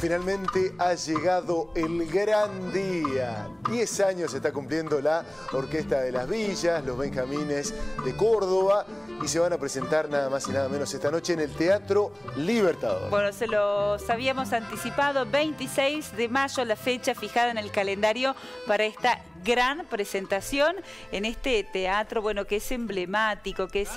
Finalmente ha llegado el gran día. Diez años se está cumpliendo la Orquesta de las Villas, los Benjamines de Córdoba, y se van a presentar nada más y nada menos esta noche en el Teatro Libertador. Bueno, se los habíamos anticipado, 26 de mayo, la fecha fijada en el calendario para esta gran presentación en este teatro, bueno, que es emblemático, que es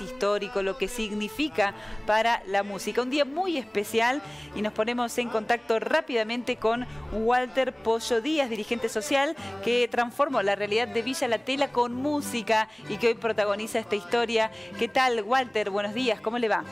histórico, lo que significa para la música. Un día muy especial y nos ponemos en contacto rápidamente con Walter Pollo Díaz, dirigente social, que transformó la realidad de Villa La Tela con música y que hoy protagoniza esta historia. ¿Qué tal, Walter? Buenos días, ¿cómo le va?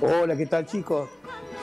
Hola, ¿qué tal, chicos?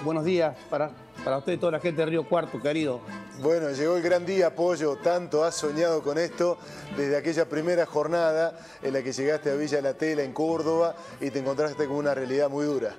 Buenos días para, para usted y toda la gente de Río Cuarto, querido. Bueno, llegó el gran día, Pollo. Tanto has soñado con esto desde aquella primera jornada en la que llegaste a Villa La Tela, en Córdoba, y te encontraste con una realidad muy dura.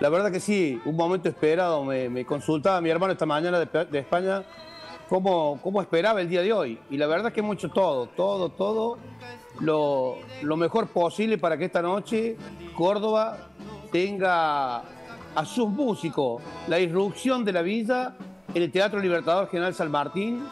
La verdad que sí, un momento esperado. Me, consultaba mi hermano esta mañana de, España cómo, cómo, esperaba el día de hoy. Y la verdad que hecho todo, todo, todo lo, lo mejor posible para que esta noche Córdoba tenga a sus músicos la irrupción de la villa en el Teatro Libertador General San Martín,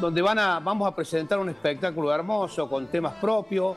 donde van a, vamos a presentar un espectáculo hermoso con temas propios,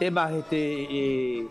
temas este, eh,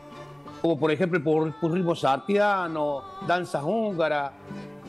como por ejemplo el ritmo sartiano, danzas húngaras,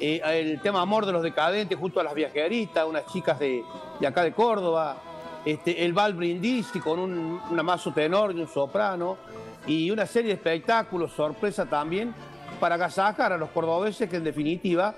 eh, el tema Amor de los Decadentes junto a las viajeritas, unas chicas de, acá de Córdoba, este, el Val Brindisi con un, un amazo tenor y un soprano, y una serie de espectáculos, sorpresa también, para agasajar a los cordobeses que en definitiva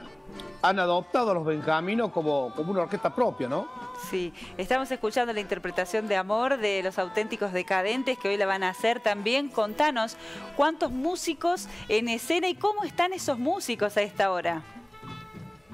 han adoptado a los benjaminos como, como una orquesta propia, ¿no? Sí, estamos escuchando la interpretación de Amor de los auténticos decadentes que hoy la van a hacer también. Contanos, ¿cuántos músicos en escena y cómo están esos músicos a esta hora?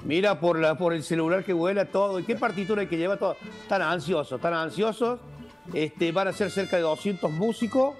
Mira por, la, por el celular que vuela todo. ¿Y qué partitura hay que llevar todo? Están ansiosos, están ansiosos. Este, van a ser cerca de 200 músicos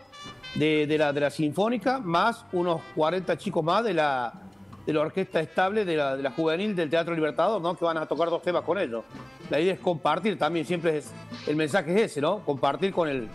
de, la, de la Sinfónica, más unos 40 chicos más de la, de la orquesta estable de la, de la, juvenil del Teatro Libertador, ¿no? que van a tocar dos temas con ellos. La idea es compartir también, siempre es el mensaje es ese, ¿no? Compartir con, el,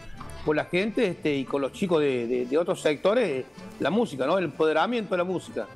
con la gente este, y con los chicos de, otros sectores la música, ¿no? El empoderamiento de la música.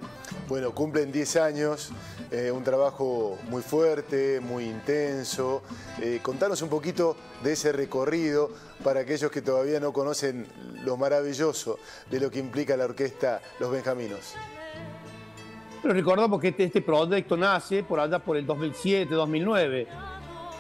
Bueno, cumplen 10 años, eh, un trabajo muy fuerte, muy intenso. Eh, contanos un poquito de ese recorrido para aquellos que todavía no conocen lo maravilloso de lo que implica la orquesta Los Benjaminos. Pero recordamos que este, este proyecto nace por allá por el 2007-2009,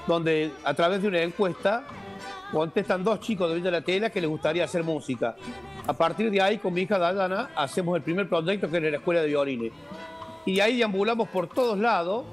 donde a través de una encuesta contestan dos chicos de Villa La Tela que les gustaría hacer música. A partir de ahí, con mi hija Dayana, hacemos el primer proyecto que es la Escuela de Violines. Y de ahí deambulamos por todos lados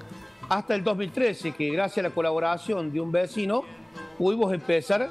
hasta el 2013, que gracias a la colaboración de un vecino pudimos empezar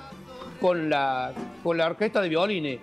con la, con la orquesta de violines.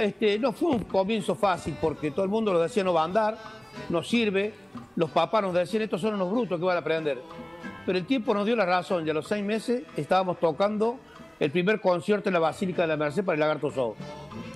Este, no fue un comienzo fácil porque todo el mundo nos decía no va a andar, no sirve, los papás nos decían estos son unos brutos que van a aprender. Pero el tiempo nos dio la razón y a los seis meses estábamos tocando el primer concierto en la Basílica de la Merced para el Lagarto Show.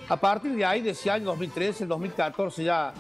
A partir de ahí, de ese año 2013, el 2014 ya,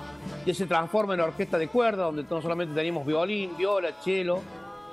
ya se transforma en orquesta de cuerda, donde no solamente teníamos violín, viola, cello,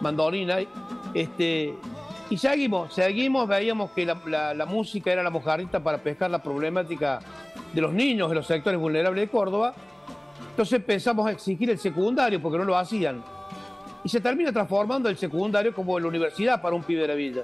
mandolina, este, y seguimos, seguimos, veíamos que la, música era la mojarrita para pescar la problemática de los niños de los sectores vulnerables de Córdoba, entonces empezamos a exigir el secundario porque no lo hacían. Y se termina transformando el secundario como la universidad para un pibe de la villa.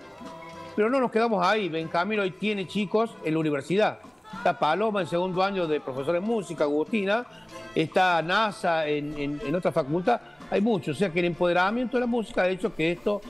Pero no nos quedamos ahí. Benjamín hoy tiene chicos en la universidad. Está Paloma en segundo año de profesor de música, Agustina. Está NASA en, otra facultad. Hay muchos. O sea que el empoderamiento de la música ha hecho que esto,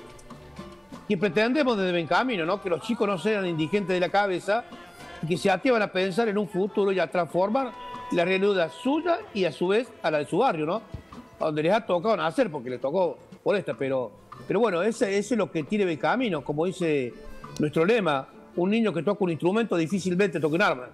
que pretendemos desde Benjamín, ¿no? que los chicos no sean indigentes de la cabeza y que se activan a pensar en un futuro y a transformar la realidad suya y a su vez a la de su barrio, ¿no? Donde les ha tocado nacer, porque les tocó por esta, pero, pero bueno, ese, ese es lo que tiene Benjamín, como dice nuestro lema, un niño que toca un instrumento difícilmente toca un arma.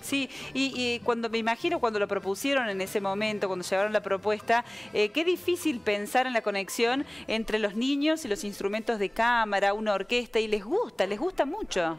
Sí, y, cuando me imagino cuando lo propusieron en ese momento, cuando llevaron la propuesta, eh, qué difícil pensar en la conexión entre los niños y los instrumentos de cámara, una orquesta, y les gusta, les gusta mucho.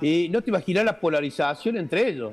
Y no te imaginas la polarización entre ellos,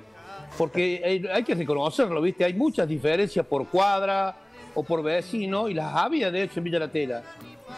porque hay que reconocerlo, ¿viste? Hay muchas diferencias por cuadra o por vecino, y las había de hecho en Villa La Tela.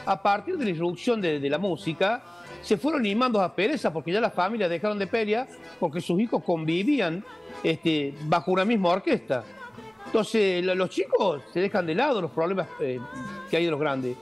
A partir de la introducción de la música, se fueron limando a pereza porque ya las familias dejaron de pelear porque sus hijos convivían este, bajo una misma orquesta. Entonces, los chicos se dejan de lado los problemas eh, que hay de los grandes.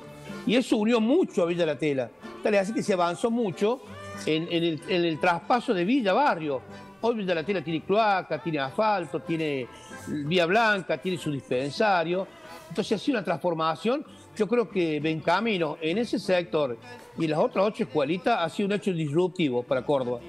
Y eso unió mucho a Villa La Tela. Tal que se avanzó mucho en, el, traspaso de Villa Barrio. Hoy Villa La Tela tiene cloaca, tiene asfalto, tiene vía blanca, tiene su dispensario. Entonces ha sido una transformación. Yo creo que Bencamino en ese sector y las otras ocho escuelitas ha sido un hecho disruptivo para Córdoba.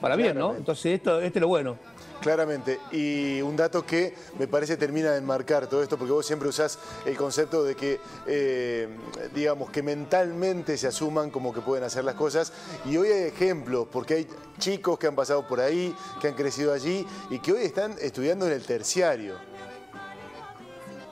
Para bien, ¿no? Entonces esto, este es lo bueno. Claramente, y un dato que me parece termina de enmarcar todo esto, porque vos siempre usás el concepto de que, eh, digamos, que mentalmente se asuman como que pueden hacer las cosas, y hoy hay ejemplos, porque hay chicos que han pasado por ahí, que han crecido allí, y que hoy están estudiando en el terciario.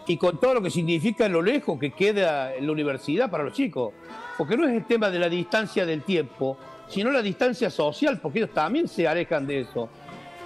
Y con todo lo que significa lo lejos que queda la universidad para los chicos, porque no es el tema de la distancia del tiempo, sino la distancia social, porque ellos también se alejan de eso.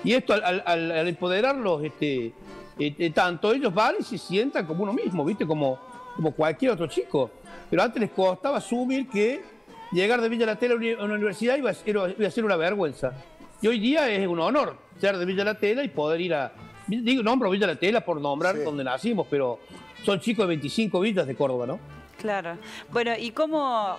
Y esto al, empoderarlos este, este, tanto, ellos van y se sientan como uno mismo, ¿viste? Como, como cualquier otro chico. Pero antes les costaba asumir que llegar de Villa La Tela a una universidad iba a, ser, iba a ser una vergüenza. Y hoy día es un honor ser de Villa La Tela y poder ir a... Digo, nombro Villa La Tela por nombrar donde nacimos, pero son chicos de 25 villas de Córdoba, ¿no? Claro. Bueno, ¿y cómo,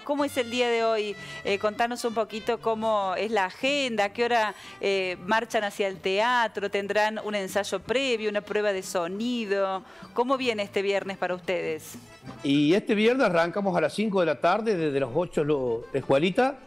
cómo es el día de hoy? Eh, contanos un poquito cómo es la agenda, qué hora eh, marchan hacia el teatro, tendrán un ensayo previo, una prueba de sonido. ¿Cómo viene este viernes para ustedes? Y este viernes arrancamos a las 5 de la tarde, desde las 8 de escuelita,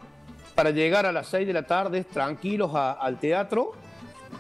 para llegar a las 6 de la tarde tranquilos al teatro.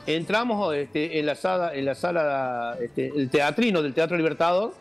Entramos este, en la sala, en la sala este, el teatrino del Teatro Libertador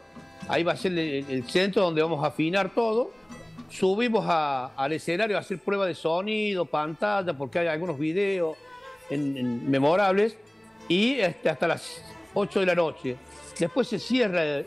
Ahí va a ser el, centro donde vamos a afinar todo. Subimos al escenario a hacer prueba de sonido, pantalla, porque hay algunos videos memorables. Y este, hasta las 8 de la noche. Después se cierra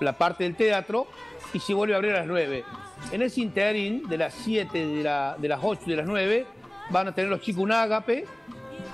la, parte del teatro y se vuelve a abrir a las 9. En ese interín, de las 7, de, las 8 y de las 9, van a tener los chicos un ágape.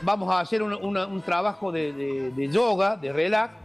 Vamos a hacer un, trabajo de, de yoga, de relax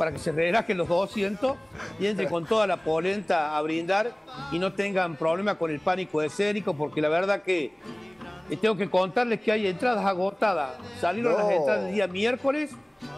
para que se relajen los 200 y entre con toda la polenta a brindar y no tengan problema con el pánico escénico, porque la verdad que eh, tengo que contarles que hay entradas agotadas. Salieron las entradas el día miércoles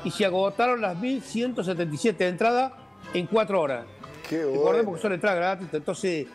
y se agotaron las 1.177 entradas en cuatro horas. Qué bueno. Recordemos que son entradas gratis, entonces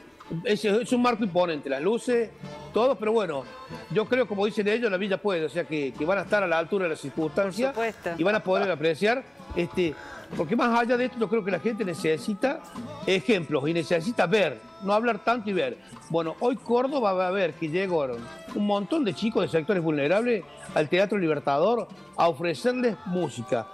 es, un marco imponente, las luces, todo, pero bueno, yo creo, como dicen ellos, la villa puede, o sea que, van a estar a la altura de las circunstancias y van a poder apreciar este, porque más allá de esto, yo creo que la gente necesita ejemplos y necesita ver, no hablar tanto y ver. Bueno, hoy Córdoba va a ver que llegaron un montón de chicos de sectores vulnerables al Teatro Libertador a ofrecerles música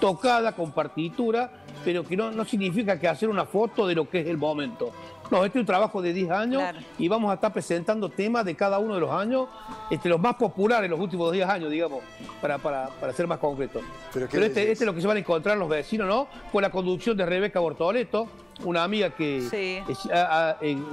tocada con partitura, pero que no, no significa que hacer una foto de lo que es el momento. No, este es un trabajo de 10 años y vamos a estar presentando temas de cada uno de los años, este, los más populares en los últimos 10 años, digamos, para, para, para ser más concreto. Pero, este, este, es lo que se van a encontrar los vecinos, ¿no? Con la conducción de Rebeca Bortoleto, una amiga que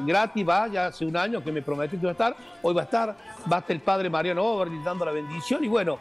gratis va, ya hace un año que me prometió que iba a estar, hoy va a estar, va a estar el padre Mariano Oberli dando la bendición y bueno,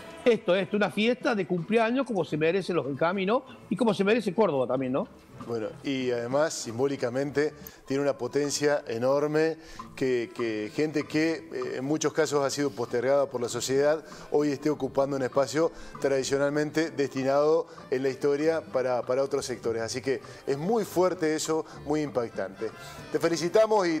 esto es una fiesta de cumpleaños como se merecen los encaminos y como se merece Córdoba también, ¿no? Bueno, y además simbólicamente tiene una potencia enorme que, gente que eh, en muchos casos ha sido postergada por la sociedad hoy esté ocupando un espacio tradicionalmente destinado en la historia para, para otros sectores. Así que es muy fuerte eso, muy impactante. Te felicitamos y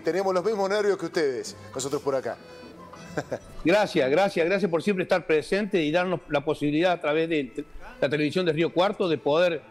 tenemos los mismos nervios que ustedes, nosotros por acá. Gracias, gracias, gracias por siempre estar presente y darnos la posibilidad a través de la televisión de Río Cuarto de poder,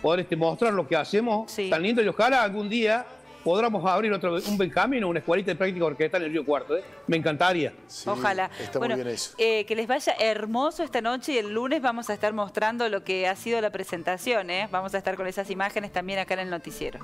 poder este, mostrar lo que hacemos tan lindo y ojalá algún día podamos abrir otro, un Benjamín o una escuelita de práctica orquestal en el Río Cuarto. ¿eh? Me encantaría. Ojalá. bueno, eh, que les vaya hermoso esta noche y el lunes vamos a estar mostrando lo que ha sido la presentación. ¿eh? Vamos a estar con esas imágenes también acá en el noticiero.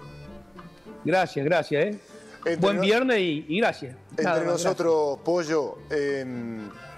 Gracias, gracias. ¿eh? Buen viernes y, gracias. Entre nosotros, Pollo,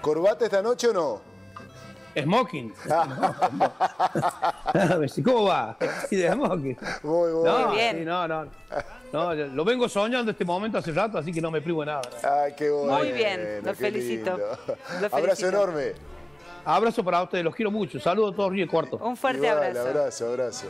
¿corbata esta noche o no? Smoking. ¿Cómo va? Sí, de smoking. Muy, muy no, bien. no, no, no. Lo vengo soñando este momento hace rato, así que no me privo de nada. Ay, qué bueno. Muy bien, los felicito. Abrazo enorme. Abrazo para ustedes, los quiero mucho. Saludos a todos Río Cuarto. Un fuerte abrazo. Abrazo, abrazo.